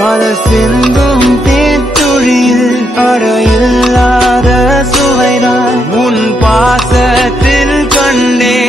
காதல் சிந்தும் தேத்துழியில் அடையில்லாத சுவைதான். உன் பாசத்தில் கண்டே